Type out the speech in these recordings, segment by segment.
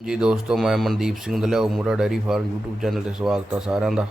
ਜੀ ਦੋਸਤੋ, ਮੈਂ Mandeep Singh Daliao Mora dairy farm YouTube channel ਤੇ ਸਵਾਗਤ ਆ ਸਾਰਿਆਂ ਦਾ।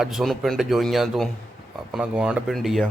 ਅੱਜ ਤੁਹਾਨੂੰ ਪਿੰਡ ਜੋਈਆਂ ਤੋਂ ਆਪਣਾ ਗਵਾਂਢ ਪਿੰਡ ਹੀ ਆ,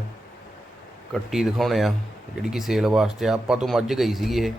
ਕੱਟੀ ਦਿਖਾਉਣੇ ਆ, ਜਿਹੜੀ ਕਿ ਸੇਲ ਵਾਸਤੇ ਆ। ਆਪਾਂ ਤੋਂ ਮੱਝ ਗਈ ਸੀਗੀ ਇਹ,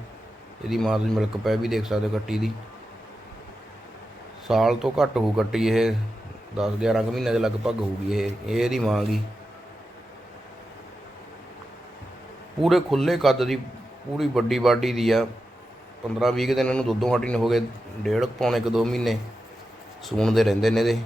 ਇਹਦੀ ਮਾਂ ਤੋਂ ਮਿਲਕ ਪੈ ਵੀ ਦੇਖ ਸਕਦੇ ਹੋ ਕੱਟੀ ਦੀ। ਸਾਲ ਤੋਂ ਘੱਟ ਹੋਊ ਕੱਟੀ ਇਹ 10 11 ਕੁ ਮਹੀਨੇ ਦੇ ਲਗਭਗ ਹੋਊਗੀ ਇਹ ਇਹ ਇਹਦੀ ਮਾਂ ਗਈ। ਪੂਰੇ ਖੁੱਲੇ ਕੱਦ ਦੀ, ਪੂਰੀ ਵੱਡੀ ਬਾਡੀ ਦੀ ਆ। 15 20 ਦਿਨ ਇਹਨੂੰ ਦੁੱਧੋਂ ਹਟੀ ਨੂੰ, ਹੋ ਗਏ ਡੇਢ ਪੌਣੇ ਇੱਕ ਦੋ ਮਹੀਨੇ। ਸੂਣਦੇ ਰਹਿੰਦੇ ਨੇ ਇਹਦੇ।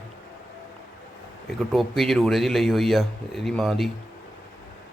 ਇੱਕ ਟੋਪੀ ਜ਼ਰੂਰ ਇਹਦੀ ਲਈ ਹੋਈ ਆ, ਇਹਦੀ ਮਾਂ ਦੀ।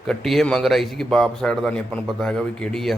ਕੱਟੀ ਇਹ ਮੰਗ ਰਹੀ ਸੀ ਕਿ ਬਾਪ ਸਾਈਡ ਦਾ ਨਹੀਂ ਆਪਾਂ ਨੂੰ ਪਤਾ ਹੈਗਾ ਵੀ ਕਿਹੜੀ ਆ।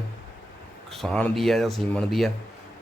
ਕਿਸਾਨ ਦੀ ਆ ਜਾਂ ਸੀਮਨ ਦੀ ਆ।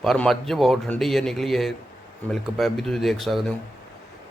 ਪਰ ਮੱਝ ਬਹੁਤ ਠੰਡੀ ਹੈ ਨਿਕਲੀ ਇਹ ਮਿਲਕ ਪੈਪ ਵੀ ਤੁਸੀਂ ਦੇਖ ਸਕਦੇ ਹੋ।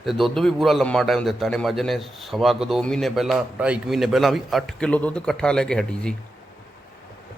ਤੇ ਦੁੱਧ ਵੀ ਪੂਰਾ ਲੰਮਾ ਟਾਈਮ ਦਿੱਤਾ ਨੇ ਮੱਝ ਨੇ। ਸਵਾ ਕੁ ਦੋ ਮਹੀਨੇ ਪਹਿਲਾਂ, ਢਾਈ ਕੁ ਮਹੀਨੇ ਪਹਿਲਾਂ ਵੀ 8 ਕਿਲੋ ਦੁੱਧ ਇਕੱਠਾ ਲੈ ਕੇ ਹਟੀ ਸੀ।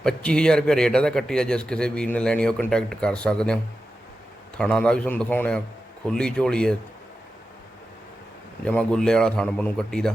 25000 ਰੁਪਏ ਰੇਟ ਇਹਦਾ ਕੱਟੀ ਦਾ ਜਿਸ ਕਿਸੇ ਵੀਰ ਨੇ ਲੈਣੀ ਹੋ ਕੰਟੈਕਟ ਕਰ ਸਕਦੇ ਹੋ ਥਣਾ ਦਾ ਵੀ ਤੁਹਾਨੂੰ ਦਿਖਾਉਣੇ ਆ, ਖੁੱਲੀ ਝੋਲੀ ਹੈ ਜਮਾ ਗੁੱਲੇ ਵਾਲਾ ਥਣ ਬਣੂ ਕੱਟੀ ਦਾ।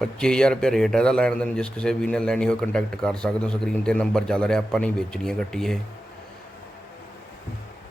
25000 ਰੁਪਏ ਰੇਟ ਇਹਦਾ ਲੈਣ ਦੇਣ, ਜਿਸ ਕਿਸੇ ਵੀਰ ਨੇ ਲੈਣੀ ਹੋ ਕੰਟੈਕਟ ਕਰ ਸਕਦੇ ਹੋ। ਸਕਰੀਨ ਤੇ ਨੰਬਰ ਚੱਲ ਰਿਹਾ, ਆਪਾਂ ਨਹੀਂ ਵੇਚਣੀ ਹੈ ਕੱਟੀ ਇਹ।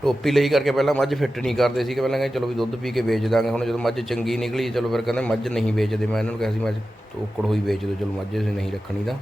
ਟੋਪੀ ਲਈ ਕਰਕੇ ਪਹਿਲਾਂ ਮੱਝ ਫਿੱਟ ਨਹੀਂ ਕਰਦੇ ਸੀ ਕਿ ਪਹਿਲਾਂ ਕਹਿੰਦੇ ਚਲੋ ਵੀ ਦੁੱਧ ਪੀ ਕੇ ਵੇਚ ਦਾਂਗੇ, ਹੁਣ ਜਦੋਂ ਮੱਝ ਚੰਗੀ ਨਿਕਲੀ, ਚਲੋ ਫਿਰ ਕਹਿੰਦੇ ਮੱਝ ਨਹੀਂ ਵੇਚਦੇ, ਮੈਂ ਇਹਨਾਂ ਨੂੰ ਕਿਹਾ ਸੀ ਮੱਝ ਤੋਕੜ ਹੋਈ ਵੇਚ ਦਿਓ ਚਲੋ ਮੱਝ ਅਸੀਂ ਨਹੀਂ ਰੱਖਣੀ ਤਾਂ।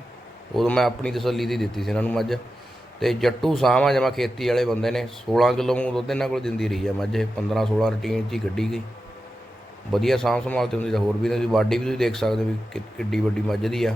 ਉਦੋਂ ਮੈਂ ਆਪਣੀ ਤਸੱਲੀ ਦੀ ਦਿੱਤੀ ਸੀ ਇਹਨਾਂ ਨੂੰ ਮੱਝ। ਤੇ ਜੱਟੂ ਸਾਹਾਂ ਜਮਾ ਖੇਤੀ ਵਾਲੇ ਬੰਦੇ ਨੇ। 16 ਕਿਲੋ ਮੂੰਹ ਦੁੱਧ ਇਹਨਾਂ ਕੋਲ ਦਿੰਦੀ ਰਹੀ ਆ ਮੱਝ। ਇਹ 15 16 ਰੁਟੀਨ 'ਚ ਹੀ ਕੱਢੀ ਗਈ। ਵਧੀਆ ਸਾਂਭ ਸੰਭਾਲ ਤੇ ਹੁੰਦੀ ਤਾਂ ਹੋਰ ਵੀ ਤੁਸੀਂ ਬਾਡੀ ਵੀ ਤੁਸੀਂ ਦੇਖ ਸਕਦੇ ਹੋ ਵੀ ਕਿੱਡੀ ਵੱਡੀ ਮੱਝ ਦੀ ਆ।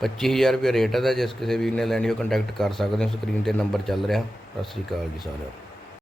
25000 ਰੁਪਏ ਰੇਟ ਹੈ ਦਾ ਜਿਸ ਕਿਸੇ ਵੀ ਨੇ ਲੈਣੀ ਹੋ ਕੰਟੈਕਟ ਕਰ ਸਕਦੇ ਹੋ। ਸਕਰੀਨ ਤੇ ਨੰਬਰ ਚੱਲ ਰਿਹਾ। ਸਤਿ ਸ੍ਰੀ ਅਕਾਲ ਜੀ ਸਾਰਿਆਂ ਨੂੰ।